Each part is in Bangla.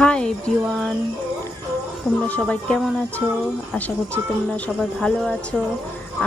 হাই এভরিওয়ান তোমরা সবাই কেমন আছো? আশা করছি তোমরা সবাই ভালো আছো।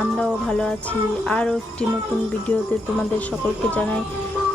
আমরাও ভালো আছি। আরও একটি নতুন ভিডিওতে তোমাদের সকলকে জানাই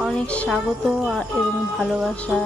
অনেক স্বাগত এবং ভালোবাসা।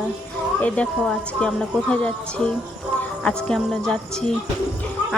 এ দেখো, আজকে আমরা কোথায় যাচ্ছি? আজকে আমরা যাচ্ছি,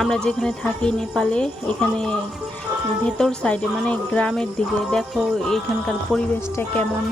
আমরা যেখানে থাকি নেপালে, এখানে ভেতর সাইডে মানে গ্রামের দিকে। দেখো, এখানকার পরিবেশটা কেমন?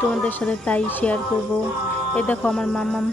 তোমাদের সাথে তাই শেয়ার করব। এ দেখো, আমার মামাম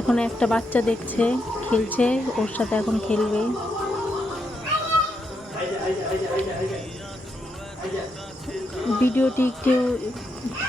এখন একটা বাচ্চা দেখছে, খেলছে, ওর সাথে এখন খেলবে। ভিডিওটি একটু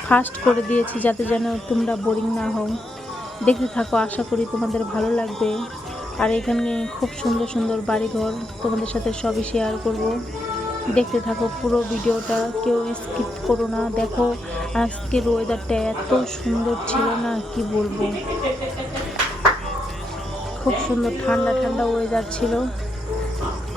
ফাস্ট করে দিয়েছি যাতে যেন তোমরা বোরিং না হও। দেখতে থাকো, আশা করি তোমাদের ভালো লাগবে। আর এখানে খুব সুন্দর সুন্দর বাড়িঘর, তোমাদের সাথে সবই শেয়ার করব। দেখতে থাকো, পুরো ভিডিওটা কেউ স্কিপ করো না। দেখো আজকের ওয়েদারটা এত সুন্দর ছিল না, কি বলব? খুব সুন্দর ঠান্ডা ঠান্ডা ওয়েদার ছিল।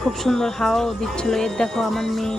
খুব সুন্দর হাওয়াও দিচ্ছিল। এর দেখো আমার মেয়ে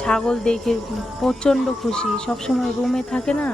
ছাগল দেখে প্রচণ্ড খুশি। সবসময় রুমে থাকে না,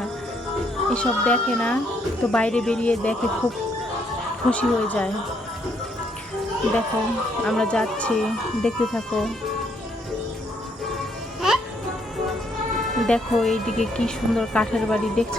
এসব দেখে না, তো বাইরে বেরিয়ে দেখে খুব খুশি হয়ে যায়। দেখো, আমরা যাচ্ছি, দেখতে থাকো। দেখো এইদিকে কি সুন্দর কাঠের বাড়ি, দেখছ?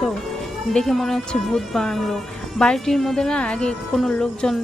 দেখে মনে হচ্ছে ভূত বাংলো বাড়িটির মধ্যে না আগে কোনো লোকজন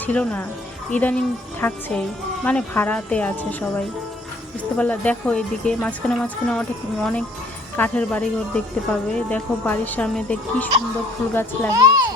ছিল না। ইদানিং থাকছে। মানে ভাড়াতে আছে সবাই। বুঝতে পারলা? দেখো এইদিকে, মাঝখানে মাঝখানে অনেক অনেক কাঠের বাড়িঘর দেখতে পাবে। দেখো বাড়ির সামনে দেখ কি সুন্দর ফুল গাছ লাগিয়েছে।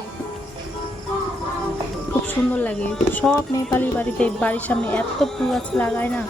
খুব সুন্দর লাগে। সব নেপালি বাড়িতে বাড়ির সামনে এত ফুল গাছ লাগায় না,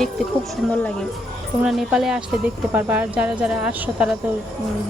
দেখতে খুব সুন্দর লাগে। তোমরা নেপালে আসলে দেখতে পারবা। আর যারা যারা আসছো, তারা তো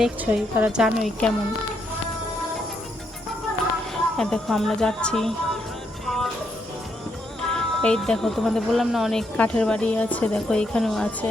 দেখছোই, তারা জানোই কেমন। দেখো, আমরা যাচ্ছি। এই দেখো, তোমাদের বললাম না, অনেক কাঠের বাড়ি আছে, দেখো, এখানেও আছে।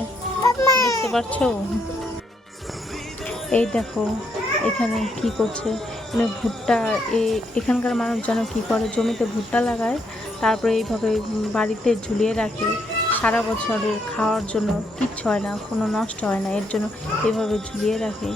দেখতে পাচ্ছো এই দেখো, এখানে কি করছে? মানে ভুট্টা এখানকার মানুষ যেন কি করে, জমিতে ভুট্টা লাগায়, তারপরে এইভাবে বাড়িতে ঝুলিয়ে রাখে। সারা বছরের খাওয়ার জন্য কিচ্ছু হয় না, কোনো নষ্ট হয় না। এর জন্য এভাবে ঝুলিয়ে রাখে,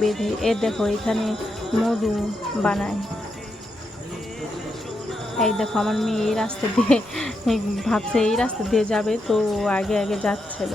বেঁধে। এর দেখো, এখানে মধু বানায়। এই দেখো, আমার মেয়ে এই রাস্তা দিয়ে ভাবছে, এই রাস্তা দিয়ে যাবে তো আগে আগে যাচ্ছিল।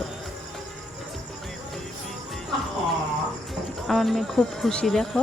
আমার মেয়ে খুব খুশি, দেখো।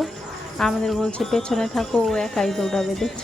আমাদের বলছে, পেছনে থাকো, ও একাই দৌড়াবে, দেখছ?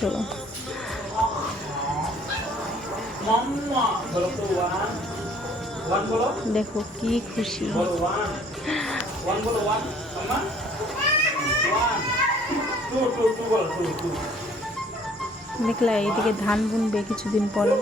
Bolo, কি খুশি। দেখলা এদিকে ধান বুনবে কিছুদিন পরে।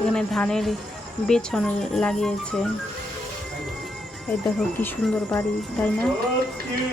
এখানে ধানের বেছন লাগিয়েছে। এই দেখো কি সুন্দর বাড়ি তাই না?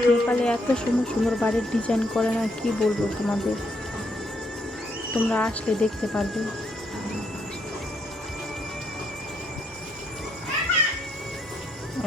নেপালে এত সুন্দর সুন্দর বাড়ির ডিজাইন করে না কি বলব তোমাদের? তোমরা আসলে দেখতে পারবে।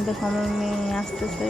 দেখো আমার মেয়ে আসতেছে।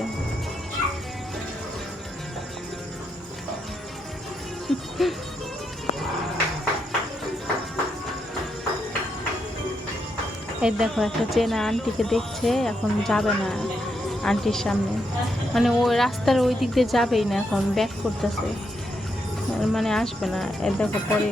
এই দেখো, একটা চেনা আন্টিকে দেখছে, এখন যাবে না আন্টির সামনে। মানে ও রাস্তার ওই দিক দিয়ে যাবেই না এখন ব্যাক করতেছে। মানে আসবে না। এই দেখো, পরে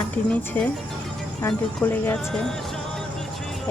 আন্টি নিচে আন্টির কোলে গেছে।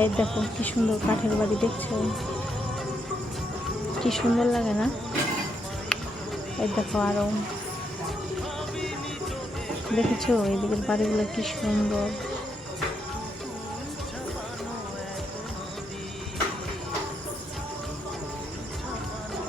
এই দেখো, কি সুন্দর কাঠের বাড়ি দেখছ। কি সুন্দর লাগে না? এই দেখো আরও। দেখেছ? এদিকের বাড়িগুলো কি সুন্দর।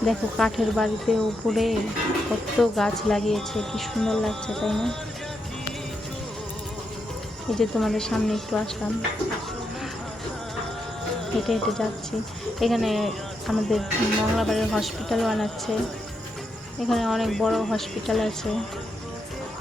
দেখো কাঠের বাড়িতে উপরে কত গাছ লাগিয়েছে, কি সুন্দর লাগছে, তাই না? এই যে তোমাদের সামনে একটু আসলাম। হেঁটে হেঁটে যাচ্ছি। এখানে আমাদের মংলাবাড়ির হসপিটাল বানাচ্ছে। এখানে অনেক বড় হসপিটাল আছে।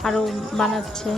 আরও বানাচ্ছে।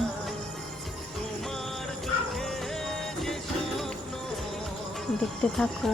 দেখতে থাকো।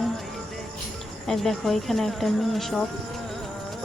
দেখো, এখানে একটা মিনি শপ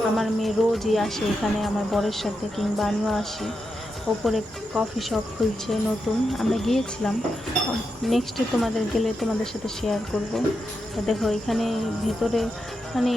আমার মেয়ে রোজই আসে এখানে, আমার বরের সাথে কিংবা আমিও আসি। ওপরে কফি শপ খুলছে, নতুন। আমরা গিয়েছিলাম। নেক্সটে তোমাদের গেলে তোমাদের সাথে শেয়ার করব। দেখো, এখানে ভিতরে মানে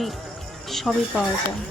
সবই পাওয়া যায়।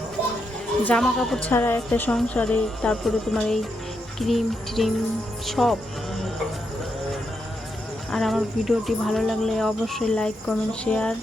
জামা কাপড় ছাড়া একটা সংসারে, তারপরে তোমার এই ক্রিম ট্রিম সব। আর আমার ভিডিওটি ভালো লাগলে অবশ্যই লাইক কমেন্ট শেয়ার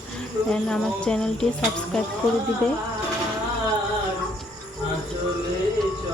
অ্যান্ড আমার চ্যানেলটি সাবস্ক্রাইব করে দিবে।